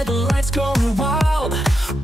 red lights going wild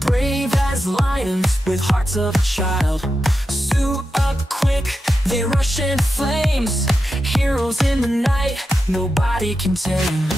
Brave as lions with hearts of a child. Suit up quick, they rush in flames. Heroes in the night, nobody can tame.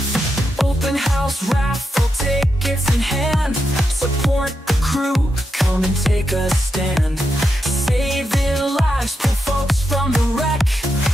Open house raffle, tickets in hand. Support the crew, come and take a stand. Save their lives, pull folks from the wreck.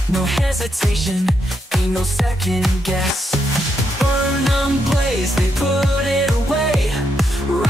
No hesitation, ain't no second guess. Burn them blaze, they put it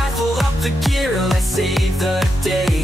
Rifle up the gear, let's save the day.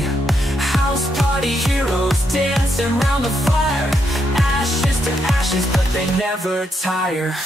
House party heroes dancing round the fire. Ashes to ashes, but they never tire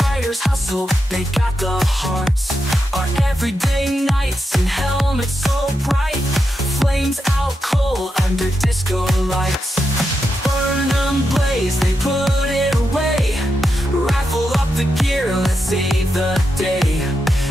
Firefighters hustle, they got the hearts. Our everyday nights in helmets so bright. Flames out cold under disco lights. Burn them blaze, they put it away. Rifle up the gear, let's save the day.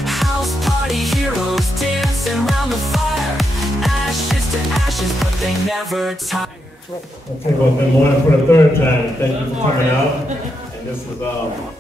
House party heroes dancing round the fire. Ashes to ashes, but they never tire. Okay, well, good morning for the third time. Thank you for coming out. And this is, um,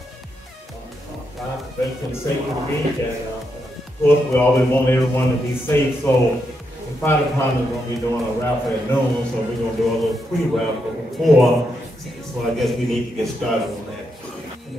uh, Veteran Safety Week, and, uh, of course, we always want everyone to be safe, so the fire department's gonna be doing a raffle at noon, so we're gonna do a little pre-raffle before, so I guess we need to get started on that.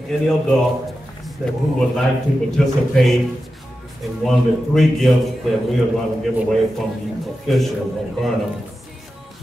Any adult that who would like to participate in one of the three gifts that we are gonna give away from the officials of Burnham,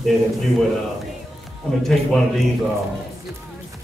then if you would, uh, I'm take one of these, uh,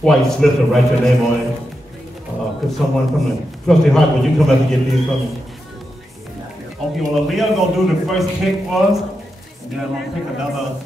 white slips and write your name on it. Uh, could someone from the, trustee Hart, would you come up and get these from me? Okay, well, Leah gonna do the first pick for us, and then I'm gonna pick another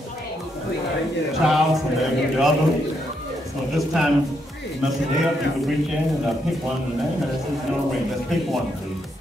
child, so then the other. So this time, Mr. Dale, you could reach in and uh, pick one name, and ring, let's pick one, please.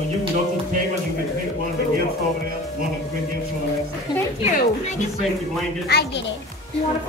So you can go to the table, you can pick one of the gifts over there, one of the three gifts over there. Thank you. Two safety blankets. I get it. You want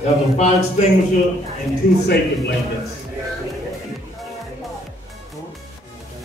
There's a fire extinguisher and two safety blankets.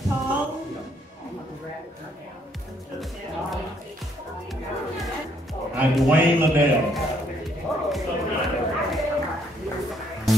Paul? And Dwayne Liddell.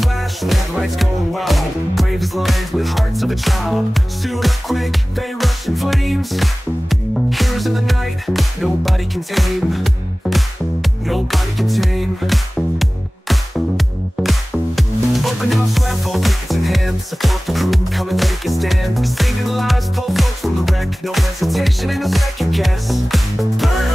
Flash, red lights going wild Brave as with hearts of a child Suit up quick, they rush in flames Heroes in the night, nobody can tame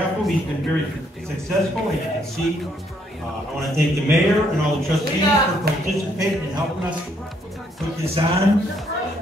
raffle. We've been very successful, as you can see. Uh, I want to thank the mayor and all the trustees for participating and helping us put this on.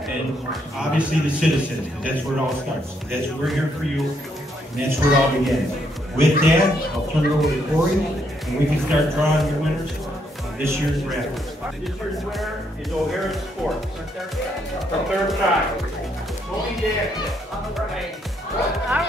And obviously the citizens, that's where it all starts. That's, we're here for you, and that's where it all begins. With that, I'll turn it over to Corey, and we can start drawing your winners of this year's raffle. This year's winner is O'Hara Sports. For third time. Tony Gaffney. All right. Right,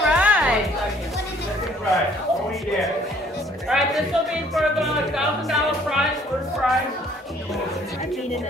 In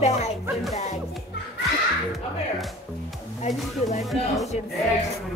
bags, in bags. I just feel like should say. I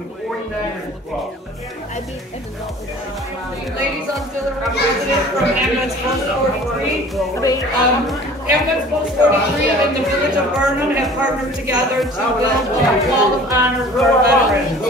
mean, an adult with a Ladies auxiliary president from ambulance post forty-three. Um, ambulance post forty-three and the village of Burnham have partnered together to build a wall of honor for veterans.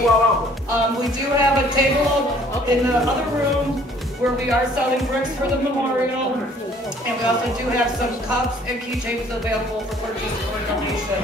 Um, we do have a table in the other room where we are selling bricks for the memorial. And we also do have some cups and keychains available for purchase or donation.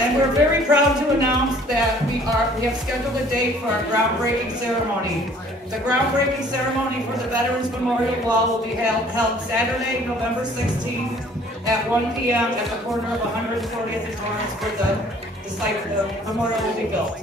And we're very proud to announce that we are, we have scheduled a date for our groundbreaking ceremony. The groundbreaking ceremony for the Veterans Memorial Wall will be held, held Saturday, November 16th at 1 PM at the corner of 140th and Torrence where the, the site, the memorial will be built.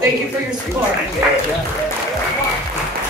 Thank you for your support.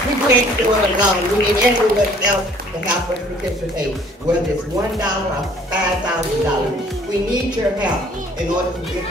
We can't do it alone. We need everyone else to help us participate, whether it's one dollar or five thousand dollars. We need your help in order to get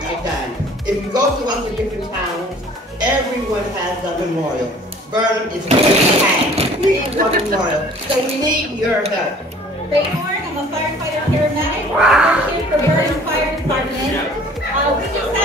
this done. If you go throughout the different towns, everyone has a memorial. Burnham is behind. We need one memorial, so we need your help. Ray Horn, I'm a firefighter paramedic. I work here for Burnham Fire Department. Uh,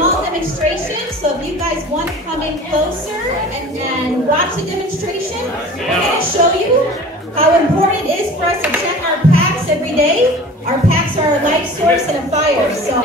small demonstration, so if you guys want to come in closer and, and watch the demonstration, we're gonna show you how important it is for us to check our packs every day. Our packs are our life source and a fire, so.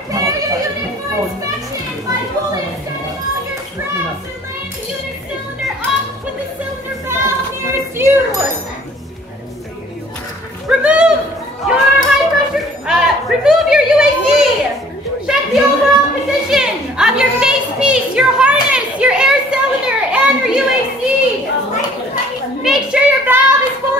Prepare your unit for inspection by all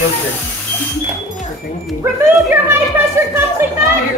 Remove your high pressure coupling nut.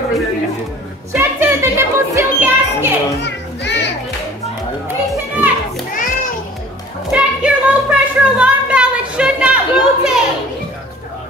Check to the nipple seal gasket. Reconnect. Check your low pressure alarm valve. It should not rotate.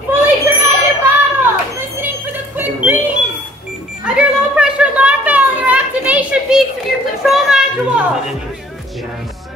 Fully turn on your bottle. Listening for the quick rings of your low pressure alarm valve, your activation beeps of your control module.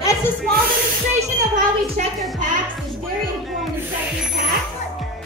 That's a small demonstration of how we check our packs. It's very important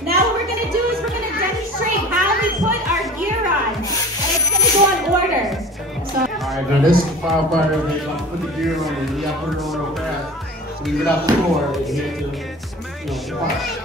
Now what we're gonna do is we're gonna demonstrate how we put our gear on. And it's gonna go in order. So Alright, now this is the firefighter, they gonna put the gear on and you gotta put it on real fast. So we get out the door and get to, you know, the fire.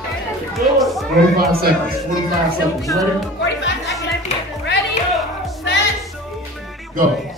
Forty-five seconds, forty-five seconds, ready? 45 seconds. Ready, set, Go.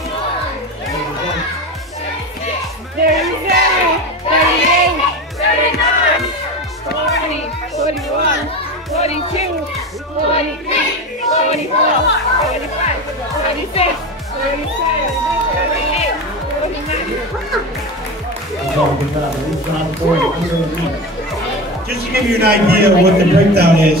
49. Just to give you an idea of what the breakdown is,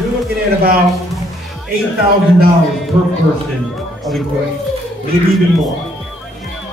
you're looking at about eight thousand dollars per person of equipment, maybe even more.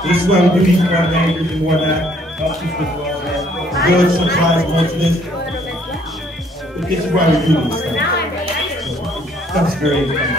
This is why we do these front managers and whatnot, helps us all that. Village supplies most of this. But this is why we do this stuff. That's very important.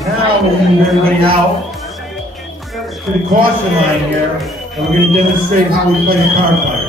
Now, we're gonna move everybody out to the caution line here, and we're gonna demonstrate how we play a car fire.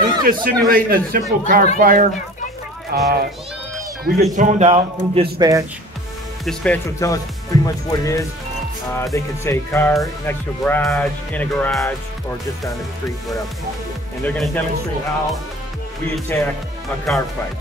It's just simulating a simple car fire. Uh, we get toned out from dispatch. Dispatch will tell us pretty much what it is. Uh, they can say car next to a garage, in a garage, or just on the street, whatever. And they're going to demonstrate how we attack a car fight.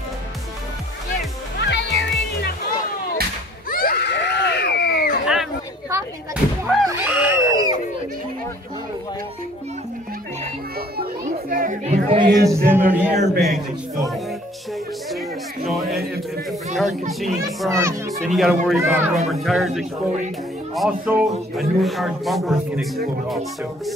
What funny is then are the airbags explode. So if, if, if a car continues to burn, then you got to worry about rubber tires exploding. Also, a new car's bumpers can explode off too.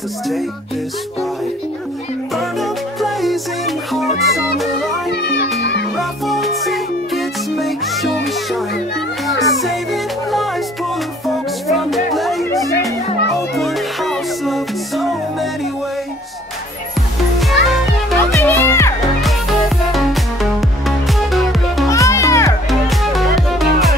Let's take this ride. Burn up blazing hearts on the line. Raffle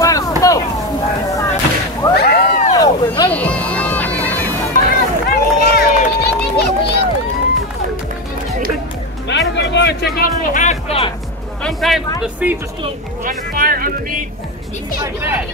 feels the fifth round of smoke. Now we're gonna go and check out a little hot spots. Sometimes the seats are still on the fire underneath. Things like that.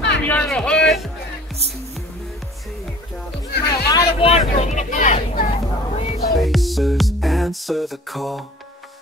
Maybe under the hood. A lot of water for a little car. Faces answer the call.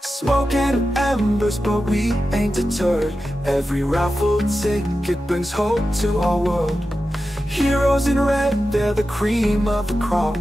Smoke and embers, but we ain't deterred. Every raffle ticket brings hope to our world. Heroes in red, they're the cream of the crop.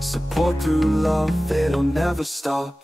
Support through love, it'll never stop.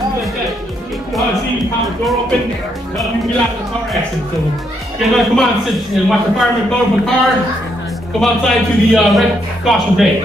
Like that. Uh, see, the door open, uh, you get out of the car accident. So, guys come and sit, and watch the fireman go from the car, come outside to the, uh, caution tape.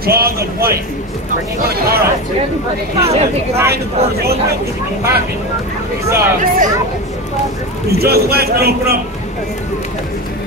Jaws of life. Alright. Uh, these jaws of life can open up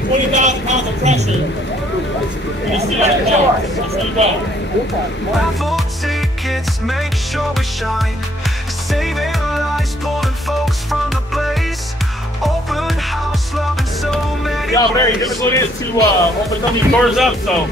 20,000 pounds of pressure. You see on the car. You see the car. Raffle tickets, make sure we shine. Saving lives, pulling folks from the blaze. Open house, loving so many Yeah, very difficult it is to uh, open some of these doors up, so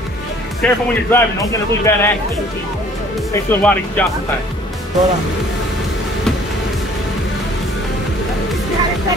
careful when you're driving. Don't get in a really bad accident. Takes a while to get you out sometimes. Supposed to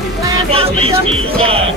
use, use uh,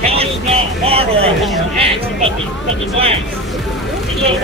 Kelly's bar or axe cut the, cut the glass. The use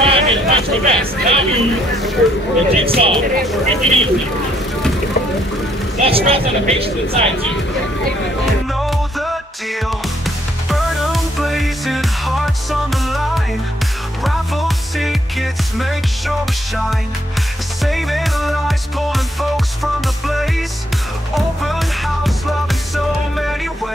the jigsaw. Easy. Stress on the patients inside too.